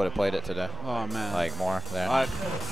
would have played it today. Oh man. Like more there. I,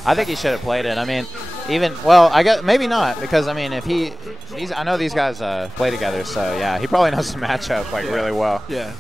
I think he should have played it. I mean, even well, I guess maybe not because I mean, if he, these I know these guys uh, play together, so yeah, he probably knows the matchup like Yeah. really well. yeah.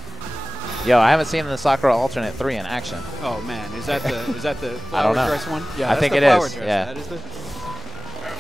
Yo, I haven't seen the Sakura alternate three in action. Oh man, is that the is that the I don't know. dress one? Yeah, I think the it flower is, Dress. yeah. That is the.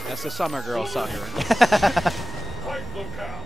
That's the summer girl soccer.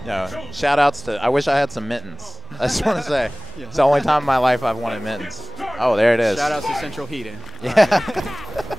No, shout outs to. I wish I had some mittens. I just want to say, Yeah. it's the only time in my life I've wanted mittens. Oh, there it is. Shout out to Central Heating. Yeah.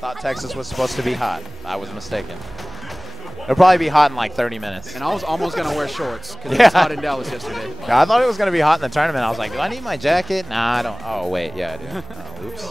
Thought Texas was supposed to be hot. I was mistaken. It'll probably be hot in like 30 minutes. And I was almost gonna wear shorts because it was hot in Dallas yesterday. I thought it was gonna be hot in the tournament. I was like, do I need my jacket? Nah, I don't. Oh wait, yeah, I do. Oh, oops.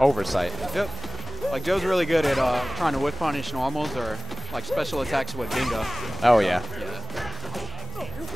Oversight. Yep. Like Joe's really good at uh, trying to whip punish normals or like special attacks with bingo. Oh yeah. Yeah.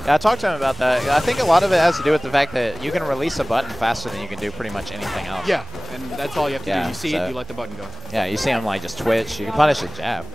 Yeah, I talked to him about that. I think a lot of it has to do with the fact that you can release a button faster than you can do pretty much anything else. Yeah, and that's all you have to Yeah, do. You see so- it, you let the button go. Yeah, you see him like just twitch. You can punish a jab.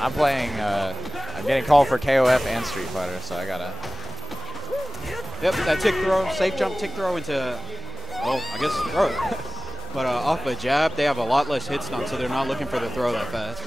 I'm playing. Uh, I'm getting called for KOF and Street Fighter, so I gotta. Yep, that tick throw, safe jump tick throw into, oh, I guess throw but uh, off a jab, they have a lot less hit stun, so they're not looking for the throw that fast.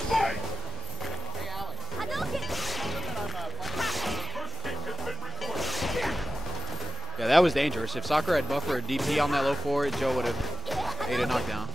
Yeah, that was dangerous. If Sakura had buffer DP on that low forward, Joe would have ate a knockdown.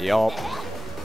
Yup.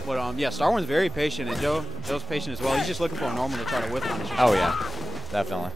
But um, yeah, Starwin's very patient, and Joe Joe's patient as well. He's just looking for a normal to try to whip punish. or Oh yeah, definitely.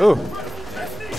Ooh.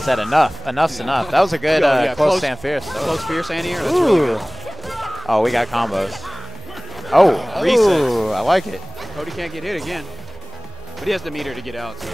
Said enough. Enough's enough. That was a good Yo, uh, yeah, close, close- stand fierce. though. Close fierce and here. That's really Ooh. good. Oh, we got combos. Oh. Ooh, I like it. Cody can't get hit again, but he has the meter to get out. So.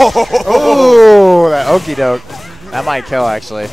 Ooh, that okie doke. That might kill actually.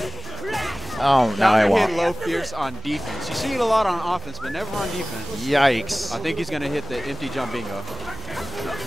Oh no, I Counter hit won't. low fierce on defense. You see it a lot on offense, but never on defense. Yikes. I think he's gonna hit the empty jump bingo.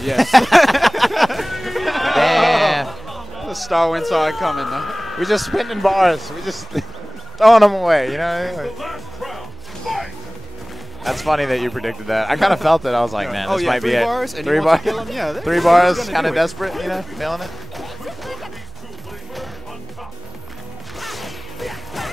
Yes. Damn. the Starwin saw it coming though. We just spinning bars. We just throwing them away. You know. what I mean? Like- that's funny that you predicted that. I kind of felt it. I was like, man, oh this yeah, might be bars it. and three he wants to bars. kill. Yeah, Three bars. Kind of desperate. You know, feeling it.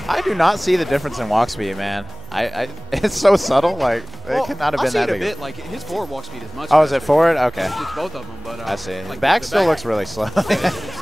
I do not see the difference in walk speed, man. I, I it's so subtle. Like Well, it could not have I been see that it a big. bit. Like his forward walk speed is much. Oh, is it faster. forward? Okay. It's both of them, but uh, I see. Like back the still looks really slow.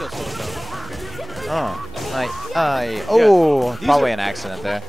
Still slow though. oh, like, uh, oh, these probably are- an accident there.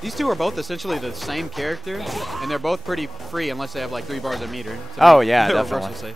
These two are both essentially the same character, and they're both pretty free unless they have like three bars of meter. Oh, yeah, definitely.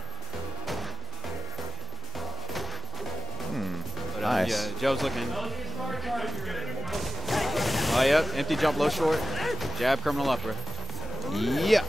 Hmm. But, uh, Nice. Yeah, Joe's looking. Oh, yep. Empty jump, low short. Jab, criminal upper. Yeah.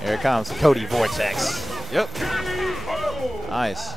Here it comes, Cody Vortex. Yep. Nice.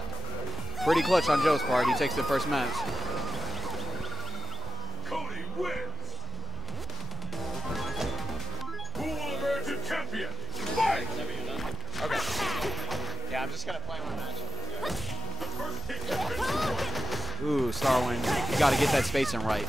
Pretty clutch on Joe's part. He takes the first match. Cody wins. Who will emerge a champion? Fight! Okay. Yeah, I'm just gonna play one match. Ooh, Starwin. You got to get that spacing right.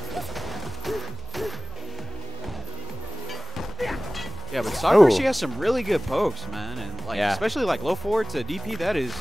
Yeah, but Sakura, Ooh. she has some really good pokes, man, and like Yeah. especially like low forward to DP. That is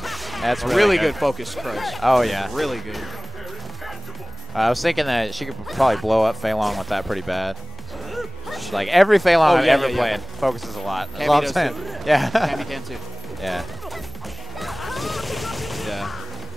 That's really really good. good focus crush. Oh yeah. Really good. I was thinking that she could probably blow up Fei Long with that pretty bad. Like every Fei Long Oh, I've yeah, ever yeah, played yeah. focuses a lot. That's Cammy all I'm does saying. too. Yeah. Cammy can too. yeah. Yeah.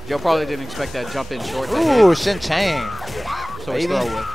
Joe probably didn't expect that jump in short. Ooh, Shin Chang. so it's baby. throw with.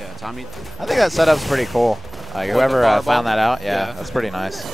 Yeah, Tommy. I think that setup's pretty cool. Like whoever uh, found that out, yeah, Yeah. that's pretty nice.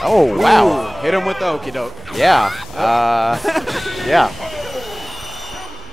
Oh wow. Ooh, hit him with the okey doke. Yeah. Uh, yeah.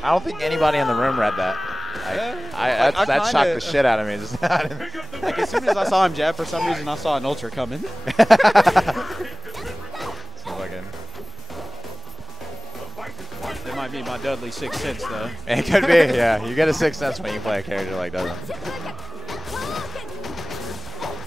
I don't think anybody in the room read that. I, Yeah. I, I- that, I that shocked the shit out of me. Just Like as soon as I saw him jab, for some reason I saw an ultra coming. So fucking- It might be my Dudley sixth sense though. it could be, yeah. You get a sixth sense when you play a character like that.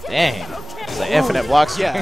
Dang. It's an infinite block. Yeah,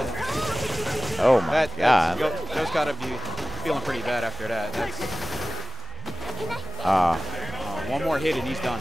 Oh my that, god. that's, Joe- Joe's gotta be feeling pretty bad after that. That's Ah. uh, one more hit and he's done.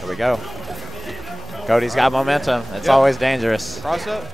There we go. Cody's got momentum. It's Yep. always dangerous. Cross up.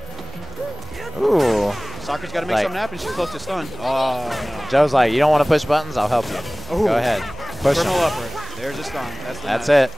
Ooh. Sakura's got to make Like- something happen. She's close to stun. Oh, Joe's like, you don't want to push buttons? I'll help you. Ooh. Go ahead. Push no. him. Criminal upper. There's a stun. That's the That's match. it.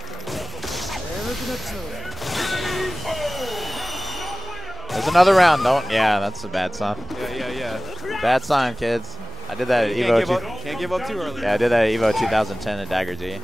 There's another round. Don't. Yeah, that's a bad sign. Yeah, yeah, yeah. Bad sign, kids. I did that at Can't Evo. give, up, can't give up too early. Yeah, I did that at Evo 2010 at Dagger G.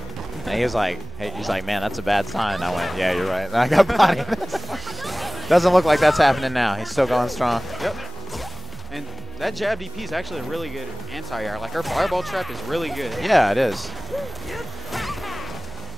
And he was like, hey, he's like, man, that's a bad sign. I went, yeah, you're right. And I got bodied. Doesn't look like that's happening now. He's still going strong. Yep. And that jab DP is actually a really good anti-air. Like her fireball trap is really good. Yeah, it is.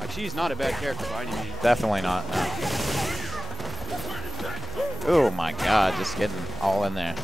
Like she's not a bad character by any means. Definitely not. No. Oh my God, just getting all in there.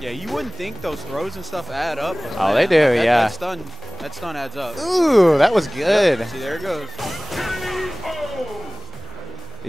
Yeah, you wouldn't think those throws and stuff add up. Oh, man, they do, that, yeah. That stun, that stun adds up. Ooh, that was good. See, there it goes.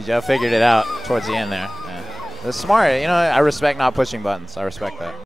Joe figured it out towards the end there. Yeah. That's smart. You know, I respect not pushing buttons. I respect that.